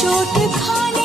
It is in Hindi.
चोट खाने